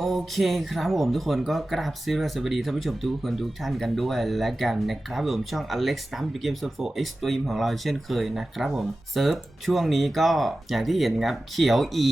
โอเคครับผมทุกคนก็กราบสวัสดีท่านผู้ชมทุกคนทุกท่านกันด้วยและกันนะครับผมช่อง Alex t u m p Game Soul 4 Extreme ของเราเช่นเคยนะครับผมเซิร์ฟช่วงนี้ก็อย่างที่เห็นครับเขียวอี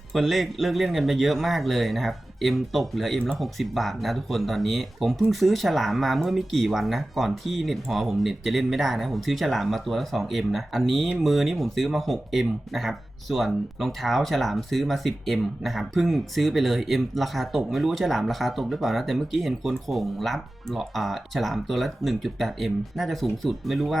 คนเลขเลิกเล่นกันไปเยอะมากเลยนะครับเอ็มตกเหลือเอ็มละ60 บาทนะทุกคนตอนนี้ ผมเพิ่งซื้อฉลามมาเมื่อไม่กี่วันนะ ก่อนที่เน็ตหอผมเน็ตจะเล่นไม่ได้นะ ผมซื้อฉลามมาตัวละ 2M นะ อันนี้มือนี้ผมซื้อมา 6M นะครับ ส่วนรองเท้าฉลามซื้อมา 10M นะครับเพิ่งซื้อไปเลย M ราคาตกไม่รู้ฉลามราคาตกหรือเปล่านะ แต่เมื่อกี้เห็นคนโข่งรับหลออ่าฉลามตัวละ 1.8M น่าจะสูงสุด ไม่รู้ว่า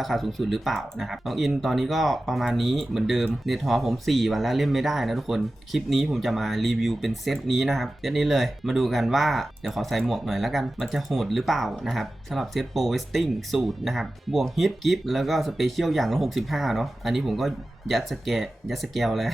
ราคาสูงสุดหรือเปล่านะครับน้องอินตอนนี้ก็ประมาณนี้เหมือนเดิมเน็ตหอผม 4 วันแล้วเล่นไม่ได้นะทุกคน คลิปนี้ผมจะมารีวิวเป็นเซตนี้นะครับเซตนี้เลยมาดูกันว่าเดี๋ยวขอใส่หมวกหน่อยแล้วกันมันจะโหดหรือเปล่านะครับสำหรับเซตโปรเวสติ้งสูตรนะครับบวกฮิตกิฟแล้วก็สเปเชียลอย่างละ65เนาะอันนี้ผมก็ ยัดสแกลยัดสแกลเลย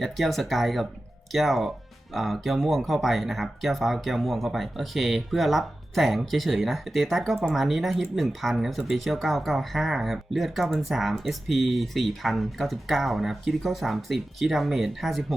ยัดแก้วสกายกับแก้วแก้วม่วงเข้าไปนะครับ แก้วฟ้าแก้วม่วงเข้าไป โอเค เพื่อรับแสงเฉยๆนะสเตตัสก็ประมาณนี้นะ ฮิต 1,000 ครับ สเปเชียล 995 ครับ เลือด 9,003 SP 4,099 นะครับคิดิคอล30 คิดาเมจ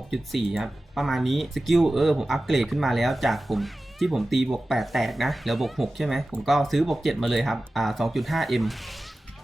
56.4 ครับ ประมาณนี้ สกิล เออ ผมอัปเกรดขึ้นมาแล้วจากผมที่ผมตีบวก 8 แตกนะเหลือบวก 6 ใช่ไหม ผมก็ซื้อบวก 7 มาเลยครับ อ่า 2.5M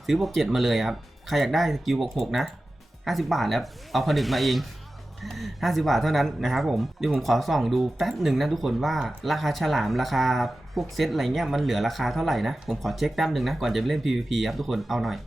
ซื้อบวก 7 มาเลยครับ ใครอยากได้สกิลบวก 6 นะ 50 บาทแล้วเอาผนึกมาเอง 50 บาทเท่านั้นนะครับผมเดี๋ยวผมขอส่องดูแป๊บหนึ่งนะทุกคนว่าราคาฉลามราคาพวกเซตอะไรเงี้ยมันเหลือราคาเท่าไหร่นะ ผมขอเช็คแป๊บหนึ่งนะก่อนจะเล่น PVP ครับทุกคนเอาหน่อย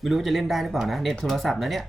ไม่รู้ว่าจะเล่นได้หรือเปล่านะเน็ตโทรศัพท์นะเนี่ย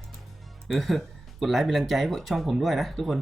เออกดไลค์เป็นกำลังใจให้ช่องผมด้วยนะ ทุกคน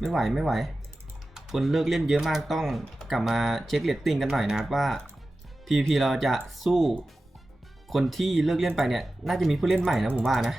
ไม่ไหวไม่ไหว คนเลิกเล่นเยอะมากต้องกลับมาเช็คเลตติ้งกันหน่อยนะครับว่า PVP เราจะสู้คนที่เลิกเล่นไปเนี่ย น่าจะมีผู้เล่นใหม่นะผมว่านะ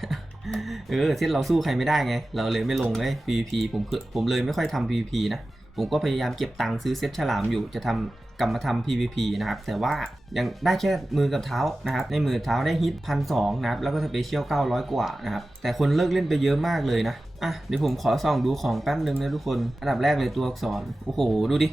เออเซตเราสู้ใครไม่ได้ไง เราเลยไม่ลงเลย PVP ผมผมเลยไม่ค่อยทำ PVP นะ ผมก็พยายามเก็บตังค์ซื้อเซตฉลามอยู่จะทำกลับมาทำ PVP นะครับ แต่ว่ายังได้แค่มือกับเท้านะครับ ในมือเท้าได้ฮิตพันสองนะครับ แล้วก็สเปเชียล900กว่านะครับ แต่คนเลิกเล่นไปเยอะมากเลยนะ อะ เดี๋ยวผมขอส่องดูของแป๊บนึงนะทุกคน อันดับแรกเลยตัวอักษร โอ้โห ดูดิ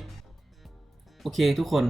โอเคทุกคน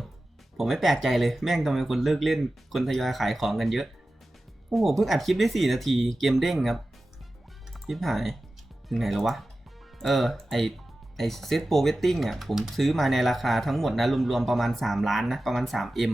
ผมไม่แปลกใจเลย แม่งทำไมคนเลิกเล่น คนทยอยขายของกันเยอะ โอ้โห เพิ่งอัดคลิปได้4นาที เกมเด้งครับ คลิปหาย ถึงไหนแล้ววะ เออ ไอไอเซตโปรเวตติ้งเนี่ยผมซื้อมาในราคาทั้งหมดนะ รวมๆประมาณ 3 ล้านนะ ประมาณ 3M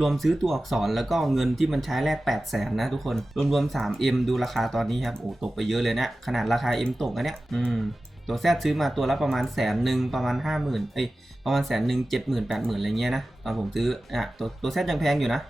รวมซื้อตัวอักษรแล้วก็เงินที่มันใช้แลก 8 0 0แสนนะทุกคน รวมๆ 3M ดูราคาตอนนี้ครับ โอ้ตกไปเยอะเลยนะ ขนาดราคา M ตกนะเนี่ย อืม ตัวแซดซื้อมาตัวละประมาณแสนหนึ่งประมาณ 5 0,000 เอ้ย ประมาณแสนหนึ่งเจ็ดหมื่นแปดหมื่นอะไรเงี้ยนะ ตอนผมซื้ออะตัวตัวแซดยังแพงอยู่นะ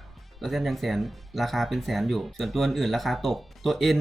ตัวแซดยังแสนราคาเป็นแสนอยู่ ส่วนตัวอื่นราคาตกตัว N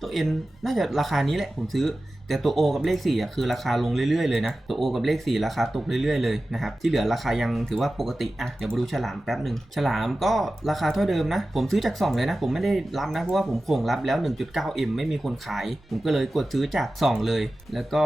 ตัว N น่าจะราคานี้แหละผมซื้อ แต่ตัว O กับเลข4อะคือราคาลงเรื่อยๆเลยนะ ตัว O กับเลข 4 ราคาตกเรื่อยๆเลยนะครับ ที่เหลือราคายังถือว่าปกติอะเดี๋ยวมาดูฉลามแป๊บหนึ่งฉลามก็ราคาเท่าเดิมนะ ผมซื้อจาก 2 เลยนะ ผมไม่ได้รับนะ เพราะว่าผมโข่งรับแล้ว 1.9M ไม่มีคนขาย ผมก็เลยกดซื้อจาก 2 เลย แล้วก็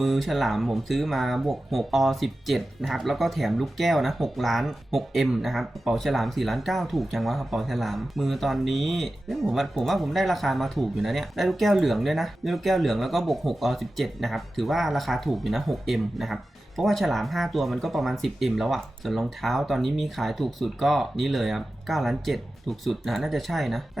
มือฉลามผมซื้อมาบวก6อ17นะครับ แล้วก็แถมลูกแก้วนะ6ล้าน 6M นะครับกระเป๋าฉลาม4ล้าน9ถูกจังวะกระเป๋าฉลาม มือตอนนี้เอ้ยผมว่าผมว่าผมได้ราคามาถูกอยู่นะเนี่ย ได้ลูกแก้วเหลืองด้วยนะ ได้ลูกแก้วเหลืองแล้วก็บวก6อ17นะครับ ถือว่าราคาถูกอยู่นะ 6M นะครับเพราะว่าฉลาม 5 ตัวมันก็ประมาณ 10M แล้วอะส่วนรองเท้าตอนนี้มีขายถูกสุดก็นี่เลยครับ 9ล้าน7ถูกสุดนะน่าจะใช่นะน่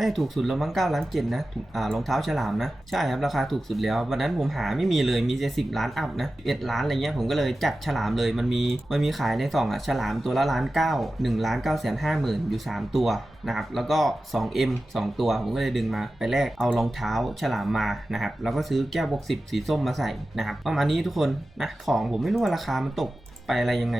าจะถูกสุดแล้วมั้ง9ล้าน7นะถูกอ่ารองเท้าฉลามนะใช่ครับราคาถูกสุดแล้ววันนั้นผมหาไม่มีเลยมีแต่10 ล้านอัพนะ11ล้านอะไรเงี้ยผมก็เลยจัดฉลามเลยมันมีมันมีขายในซองอะฉลามตัวละล้าน9 1ล้าน9แสน5หมื่นอยู่ 3 ตัวนะครับแล้วก็ 2M 2 ตัวผมก็เลยดึงมาไปแลกเอารองเท้าฉลามมานะครับแล้วก็ซื้อแก้วบวก10 สีส้มมาใส่นะครับประมาณนี้ทุกคนนะของผมไม่รู้ว่าราคามันตก ไปอะไรยังไง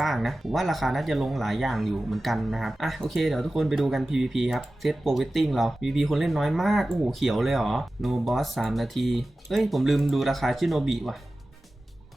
บ้างนะผมว่าราคาน่าจะลงหลายอย่างอยู่เหมือนกันนะครับอะโอเคเดี๋ยวทุกคนไปดูกัน PVP ครับเซตโปรเวตติ้งเรา PVP คนเล่นน้อยมากโอ้โหเขียวเลยเหรอ no boss 3นาทีเฮ้ยผมลืมดูราคาชิโนบิว่ะ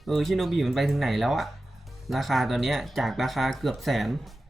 เออชิโนบิมันไปถึงไหนแล้วอะราคาตอนนี้จากราคาเกือบแสน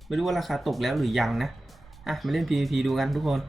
ไม่รู้ว่าราคาตกแล้วหรือยังนะอะมาเล่น PVP ดูกันทุกคน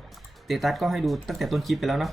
เตตัสก็ให้ดูตั้งแต่ต้นคลิปไปแล้วเนาะ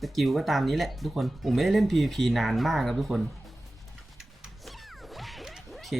สกิลก็ตามนี้แหละทุกคนผมไม่ได้เล่น PVP นานมากครับทุกคน เค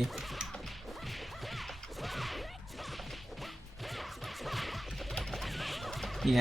นี่ไง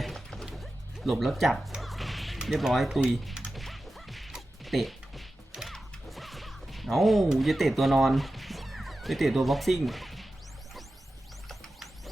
หลบแล้วจับ เรียบร้อยตุย เตะ เอาจะเตะตัวนอนจะเตะตัวบ็อกซิ่ง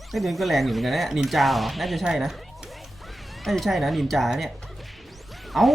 ไอ้ตัวนี้ก็แรงอยู่เหมือนกันนะนินจาเหรอ น่าจะใช่นะ น่าจะใช่นะนินจาเนี่ย เอ้า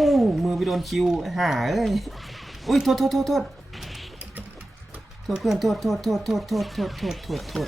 มือไปโดนคิวห่าเอ้ย อุ้ยโทษโทษโทษโทษ ษเพื่อนโทษโทษโทษโทษโทษโทษโทษโทษโทษ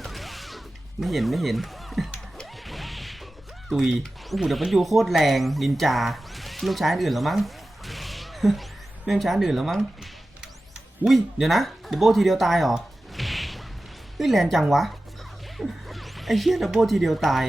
ไม่เห็นไม่เห็น ตุยโอ้โหเดี๋ยวมันอยู่โคตรแรงนินจาลูกชายอื่นแล้วมั้งไม่ต้องช้อันอื่นแล้วมั้งอุ้ยเดี๋ยวนะดับเบิลทีเดียวตายเหรอเฮ้ยแรงจังวะไอ้เหี้ยดับเบิลทีเดียวตาย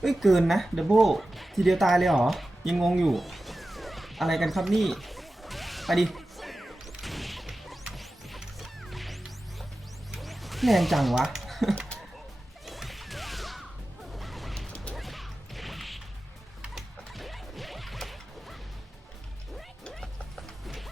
เฮ้ยเกินนะดับเบิลทีเดียวตายเลยเหรอยังงงอยู่ อะไรกันครับนี่ไปดิ แรงจังวะ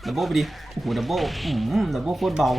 ดับเบิลไปดิ โอ้โห ดับเบิลอืมดับเบิลโคตรเบา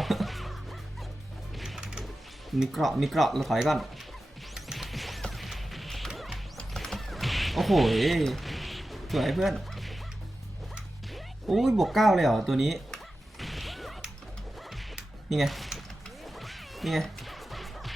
มีเกราะ มีเกราะ เราถอยก่อน โอ้โห สวยเพื่อน อุ้ยบวกเก้าเลยเหรอ ตัวนี้ นี่ไง นี่ไง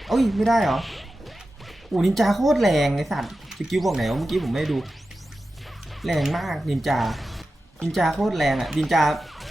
เอ้ยไม่ได้เหรออู้นินจาโคตรแรงไอสัตว์สกิลบอกไหนวะเมื่อกี้ผมไม่ดู แรงมากนินจานินจาโคตรแรงอะนินจา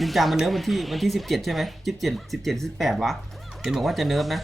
นินจามันเนิร์ฟวันที่วันที่สิบเจ็ดใช่ไหมสิบเจ็ดสิบเจ็ดสิบแปดวะเห็นบอกว่าจะเนิร์ฟนะ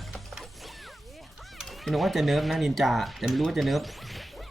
เห็นบอกว่าจะเนิร์ฟนะนินจาแต่ไม่รู้ว่าจะเนิร์ฟ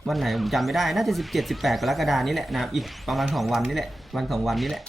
วันไหนผมจำไม่ได้น่าจะสิบเจ็ดสิบแปดกรกฎานี้แหละนะอีกประมาณสองวันนี่แหละวันสองวันนี้แหละ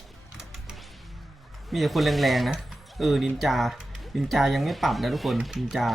มีแต่คนแรงๆนะเออนินจา นินจายังไม่ปรับนะทุกคนนินจา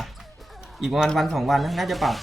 อีกประมาณวันสองวันนะน่าจะปรับ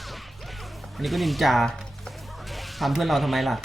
อันนี้ก็นินจาทำเพื่อนเราทำไมล่ะ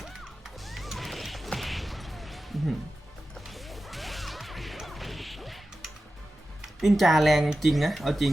นินจาแรงจริงนะ เอาจริง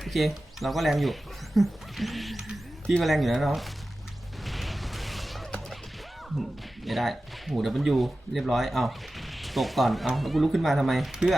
โอเค เราก็แรงอยู่ พี่ก็แรงอยู่นะน้องไม่ได้โหเดี๋ยวมันอยู่เรียบร้อย เอาตกก่อน เอาแล้วกูลุกขึ้นมาทำไม เพื่อ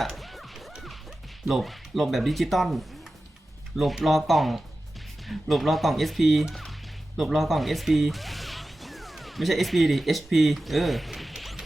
หลบหลบแบบดิจิตอลหลบรอกล่อง หลบรอกล่อง SP หลบรอกล่อง SP ไม่ใช่ SP ดิ HP เออ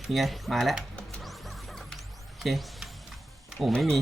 ยังไง มาแล้ว โอเค โอ้ไม่มี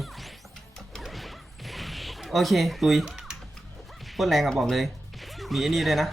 โอเค ตุยโคตรแรงอะบอกเลย มีไอ้นี่เลยนะ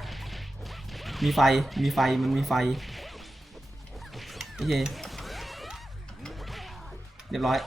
มีไฟ มีไฟ มันมีไฟ โอเค เรียบร้อย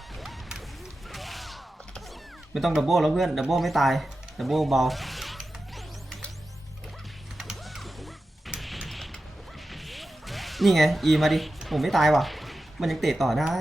ไม่ต้องดับเบิลแล้วเพื่อนดับเบิลไม่ตายดับเบิลเบานี่ไงอีมาดิผมไม่ตายว่ะ มันยังเตะต่อได้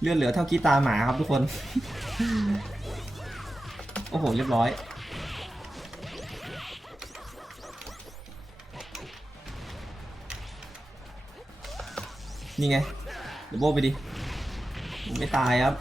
เลือดเหลือเท่ากีตาหมาครับทุกคน โอ้โห เรียบร้อย นี่ไงดับเบิลไปดิ ไม่ตายครับ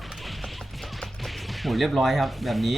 โหเรียบร้อยครับ แบบนี้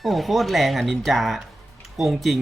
โอ้โคตรแรงอะนินจาโกงจริง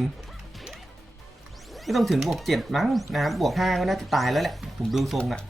ไม่ต้องถึงบวกเจ็ดมั้งนะครับบวกห้าก็น่าจะตายแล้วแหละ ผมดูทรงอะ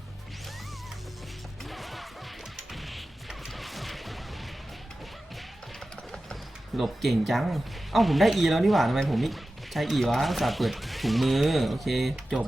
หลบเก่งจัง เอ้าผมได้ E แล้วนี่หว่าทำไมผมไม่ใช้ E วะอุตส่าห์เปิดถุงมือ โอเค จบ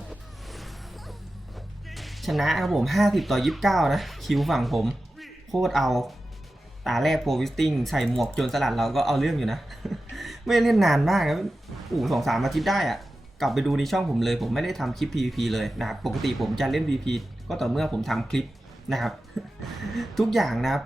ชนะครับผม50 ต่อ 29 นะ คิวฝั่งผม โคตรเอา ตาแรกโปรวิสติ้งใส่หมวกโจนสลัดเราก็เอาเรื่องอยู่นะ ไม่เล่นนานมากนะอู๋สองสามอาทิตย์ได้อะกลับไปดูในช่องผมเลย ผมไม่ได้ทำคลิป PVP เลยนะครับปกติผมจะเล่น PVP ก็ต่อเมื่อผมทำคลิปนะครับ ทุกอย่างนะครับ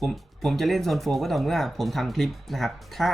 ผมผมจะเล่นโซนโฟก็ต่อเมื่อผมทำคลิปนะครับ ถ้า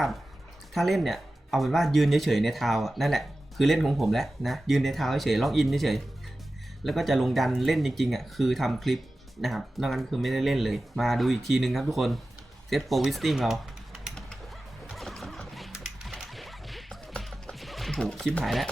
ถ้าเล่นเนี่ยเอาเป็นว่ายืนเฉยๆในทาวนั่นแหละคือเล่นของผมแล้วนะยืนในทาวเฉยๆล็อกอินเฉยๆ แล้วก็จะลงดันเล่นจริงๆอะคือทำคลิปนะครับนอกนั้นคือไม่ได้เล่นเลย มาดูอีกทีนึงครับทุกคนเซตโปรวิสติ้งเราโอ้โหชิบหายแล้ว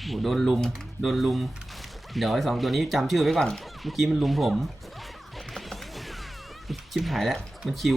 โอ้โหโดนลุมโดนลุม เดี๋ยวไอ้สองตัวนี้จำชื่อไว้ก่อน เมื่อกี้มันลุมผม ชิบหายแล้ว มันคิว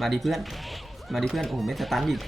มาดิเพื่อน มาดิเพื่อน โอ้โหไม่สตันอีก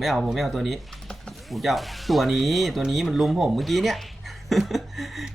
ไม่เอาผมไม่เอาตัวนี้ผมจะเอาตัวนี้ตัวนี้มันลุมผมเมื่อกี้เนี่ย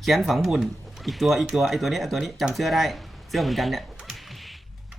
แขนฝังหุ่น อีกตัวอีกตัวไอตัวนี้ไอตัวนี้จำเสื้อได้เสื้อเหมือนกันเนี่ย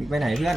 ไปไหนเพื่อน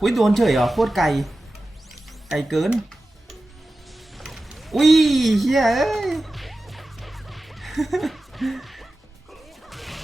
อุ้ยโดนเฉยเหรอโคตรไกลไกลเกินอุ้ยเฮียเอ้ย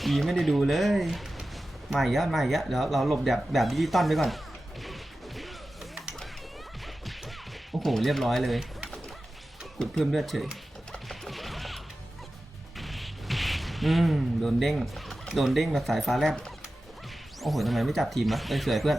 โอีไม่ได้ดูเลยมาอีกแล้วมาอีกแล้วเดี๋ยวเราหลบแบบแบบดิจิตอลไปก่อน อ้โห เรียบร้อยเลย กดเพิ่มเลือดเฉย อืม โดนเด้ง โดนเด้งแบบสายฟ้าแลบ โอ้โหทำไมไม่จับทีมวะเอ้ยสวยเพื่อน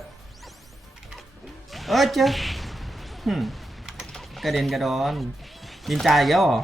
เออเจ้าหึมกระเด็นกระดอนนินจาอีกแล้วเหรอ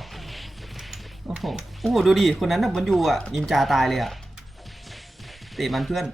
โอ้โห โอ้โห ดูดิ คนนั้นน่ะมันอยู่อะ นินจาตายเลยอะ เตะมันเพื่อน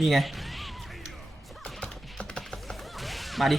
นี่ไง มาดิ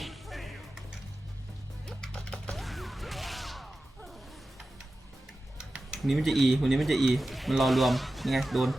นี้มันจะ E คนนี้มันจะ E มันรอรวมยังไงโดน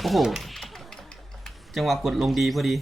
โอ้โห จังหวะกดลงดีพอดี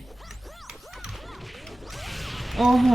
โอ้โห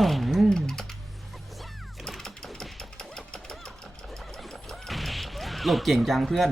หลบเก่งจังเพื่อน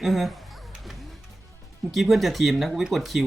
เมื่อกี้เพื่อนจะทีมนะกูไปกดคิว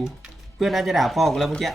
เพื่อนน่าจะด่าพ่อกูแล้วเมื่อกี้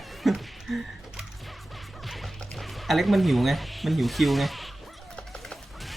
อเล็กมันหิวไง มันหิวคิวไง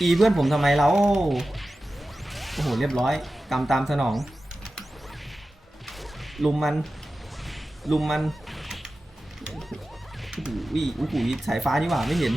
อีเพื่อนผมทำไมเราโอ้โห เรียบร้อยกำตามสนอง ลุมมัน ลุมมันโอ้โหวิโอ้โหสายฟ้านี่หว่าไม่เห็น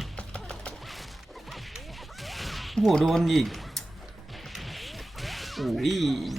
โอ้โห โดนอีกโอ้ย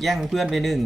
แย่งเพื่อนไปหนึ่ง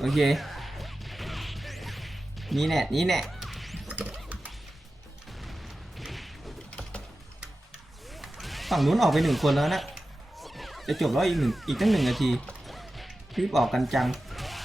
โอเค นี่แน่นี่แน่ฝั่งนู้นออกไปหนึ่งคนแล้วนะ จะจบแล้วอีกหนึ่งอีกตั้งหนึ่งนาทีรีบออกกันจัง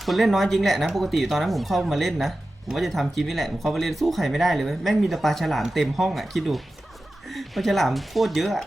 คนเล่นน้อยจริงแหละนะ ปกติตอนนั้นผมเข้ามาเล่นนะ ผมว่าจะทำคลิปนี่แหละ ผมเข้ามาเล่นสู้ใครไม่ได้เลยเว้ยแม่งมีแต่ปลาฉลามเต็มห้องอะ คิดดูปลาฉลามโคตรเยอะอะ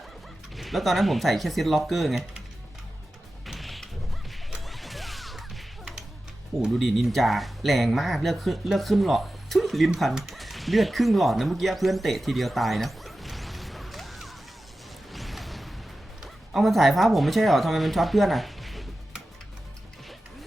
แล้วตอนนั้นผมใส่แค่เซตล็อกเกอร์ไง โอ้ดูดินินจาแรงมากเลือกขึ้นเลือกขึ้นหลอดทุยลิ้นพันเลือดครึ่งหลอดนะเมื่อกี้เพื่อนเตะทีเดียวตายนะ เอามันสายฟ้าผมไม่ใช่หรอทำไมมันช็อตเพื่อนอะ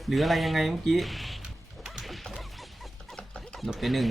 หรืออะไรยังไงเมื่อกี้หลบไปหนึ่ง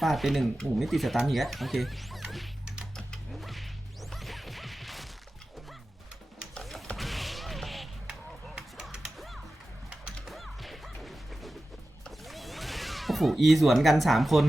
ฟาดไปหนึ่งโอ้ไม่ติดสตันอีกแล้วโอเค โหอีสวนกันสามคน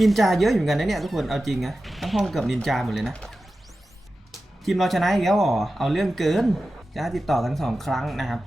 นินจาเยอะอยู่เหมือนกันนะเนี่ยทุกคนเอาจริงนะทั้งห้องเกือบนินจาหมดเลยนะ ทีมเราชนะอีกแล้วเหรอเอาเรื่องเกินจะติดต่อกันสองครั้งนะครับ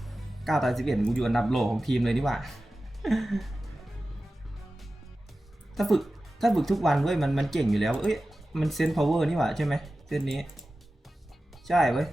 9ต่อ11กูอยู่อันดับโหลของทีมเลยนี่หว่าถ้าฝึกถ้าฝึกทุกวันเว้ยมันมันเก่งอยู่แล้วเอ้ยมันเซนพาวเวอร์นี่หว่าใช่ไหมเส้นนี้ ใช่เว้ย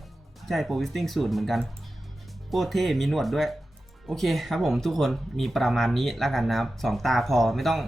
ใช่โปรวิสติ้งสูตรเหมือนกันโคตรเท่มีหนวดด้วย โอเคครับผมทุกคนมีประมาณนี้แล้วกันนะครับสองตาพอไม่ต้อง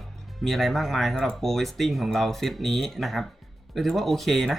มีอะไรมากมายสำหรับโปรเวสติ้งของเราเซตนี้นะครับก็ถือว่าโอเคนะ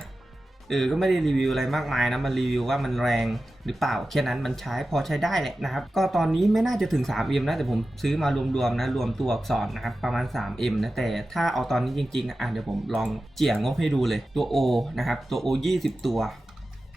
เออก็ไม่ได้รีวิวอะไรมากมายนะมันรีวิวว่ามันแรงหรือเปล่าแค่นั้นมันใช้พอใช้ได้แหละนะครับ ก็ตอนนี้ไม่น่าจะถึง 3M นะแต่ผมซื้อมารวมๆนะรวมตัวอักษรนะครับประมาณ 3M นะแต่ถ้าเอาตอนนี้จริงๆอะเดี๋ยวผมลองเจี่ยงบให้ดูเลยตัว O นะครับตัว O 20 ตัว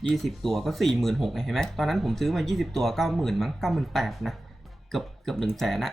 20 ตัวก็ 46,000ไงเห็นไหมตอนนั้นผมซื้อมา 20 ตัว 90,000มั้ง98,000นะ กือบเกือบหนึ่งแสนอะ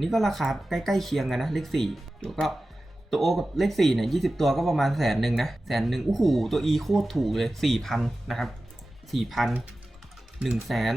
นี่ก็ราคาใกล้ๆเคียงกันนะเลขสี่แล้วก็ตัวโอกับเลขสี่เนี่ยยี่สิบตัวก็ประมาณแสนหนึ่งนะแสนหนึ่งอู้หูตัว E โคตรถูกเลยสี่พันนะครับสี่พันหนึ่งแสน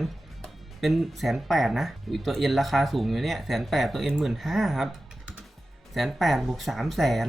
เป็นแสนแปดนะอุ้ยตัว N ราคาสูงอยู่เนี่ยแสนแปดตัว N หมื่นห้าครับแสนแปดบวกสามแสน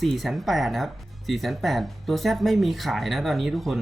สี่แสนแปดนะครับสี่แสนแปดตัวแซดไม่มีขายนะตอนนี้ทุกคน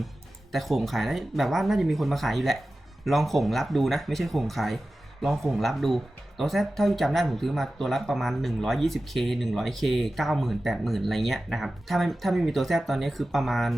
แต่ข่งขายนะแบบว่าน่าจะมีคนมาขายอยู่แหละ ลองข่งรับดูนะ ไม่ใช่ข่งขาย ลองข่งรับดูตัวเซเท่าที่จำได้ผมซื้อมาตัวรับประมาณ 120k 100k 90,000 80,000 อะไรเงี้ยนะครับ ถ้าไม่ถ้าไม่มีตัวเซตอนนี้คือประมาณ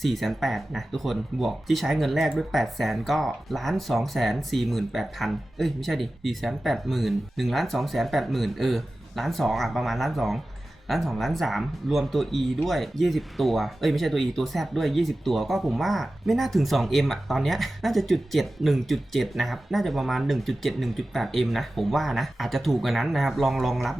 4 8 0 0 0นะทุกคนบวกที่ใช้เงินแรกด้วย 8 0 0 0 0ก็ล้าน2 4 8 0 0 0 เอ้ย ไม่ใช่ดิ4 8 0 0 0 0 1ล้าน2 8 0 0 0 0 เออล้าน2อะประมาณล้าน2 ล้าน2ล้าน3 รวมตัว E ด้วย 20 ตัว เอ้ยไม่ใช่ตัว E ตัว Z ด้วย 20 ตัว ก็ผมว่าไม่น่าถึง 2M อะ ตอนเนี้ยน่าจะจุด7 1.7 นะครับ น่าจะประมาณ 1.7 1.8M นะ ผมว่านะ อาจจะถูกกว่านั้นนะครับ ลองลองรับ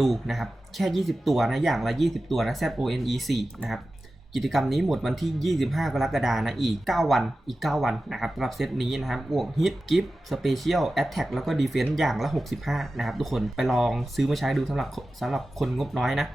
ดูนะครับ แค่ 20 ตัวนะ อย่างละ 20 ตัวนะ Z O N E 4นะครับกิจกรรมนี้หมดวันที่ 25 กรกฎานะ อีก 9 วัน อีก 9 วันนะครับสำหรับเซตนี้นะครับบวกฮิตกิฟต์สเปเชียลแอตแทกแล้วก็ดีเฟนซ์อย่างละ 65 นะครับทุกคน ไปลองซื้อมาใช้ดูสำหรับสำหรับคนงบน้อยนะ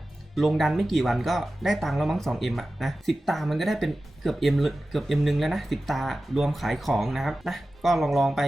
ลงดันไม่กี่วันก็ได้ตังค์แล้วมั้ง 2M อะนะสิตามันก็ได้เป็นเกือบ M เลยเกือบ M หนึ่งแล้วนะสิตารวมขายของนะครับนะก็ลองลองไป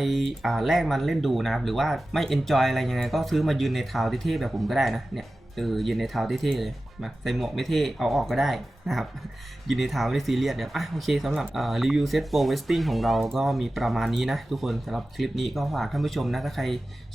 อ่าแลกมันเล่นดูนะครับหรือว่าไม่ enjoy อะไรยังไงก็ซื้อมายืนในทาวน์เท่แบบผมก็ได้นะเนี่ย เออยืนในเท้าวน์เท่ๆเลยมาใส่หมวกไม่เท่เอาออกก็ได้นะครับยืนในเท้าไม่ได้ซีเรียสเนี่ยอะโอเคสำหรับรีวิวเซตโปรเวสติ้งของเราก็มีประมาณนี้นะทุกคนสำหรับคลิปนี้ก็ฝากท่านผู้ชมนะถ้าใคร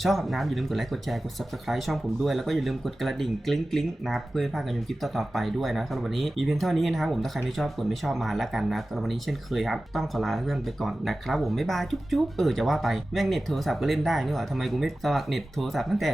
ชอบนะครับอย่าลืมกดไลค์กดแชร์กด subscribe ช่องผมด้วยแล้วก็อย่าลืมกดกระดิ่งกลิ้งกลิ้งนะเพื่อไม่พลาดการชมคลิปต่อๆไปด้วยนะสำหรับวันนี้มีเพียงเท่านี้นะครับผมถ้าใครไม่ชอบกดไม่ชอบมาแล้วกันนะสำหรับวันนี้เช่นเคยครับต้องขอลาเพื่อนไปก่อนนะครับผมบ๊ายบายจุ๊บจุ๊บเออจะว่าไปแม่งเน็ตโทรศัพท์ก็เล่นได้นี่หว่าทำไมกูไม่สมัครเน็ตโทรศัพท์ตั้งแต่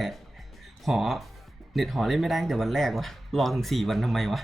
หอ เน็ตหอเล่นไม่ได้ตั้งแต่วันแรกวะรอถึงสี่วันทำไมวะ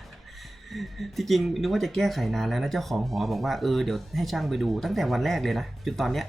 ที่จริงนึกว่าจะแก้ไขนานแล้วนะเจ้าของหอบอกว่าเออเดี๋ยวให้ช่างไปดูตั้งแต่วันแรกเลยนะจนตอนเนี้ย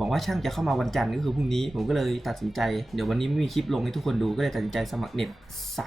บอกว่าช่างจะเข้ามาวันจันทร์ก็คือพรุ่งนี้ ผมก็เลยตัดสินใจเดี๋ยววันนี้ไม่มีคลิปลงให้ทุกคนดูก็เลยตัดสินใจสมัครเน็ต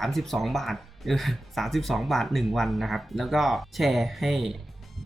32 บาทเออ32 บาท 1 วันนะครับ แล้วก็แชร์ให้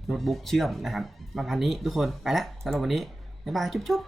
โน้ตบุ๊กเชื่อมนะครับประมาณนี้ทุกคนไปแล้วสำหรับวันนี้บ๊ายบายจุ๊บ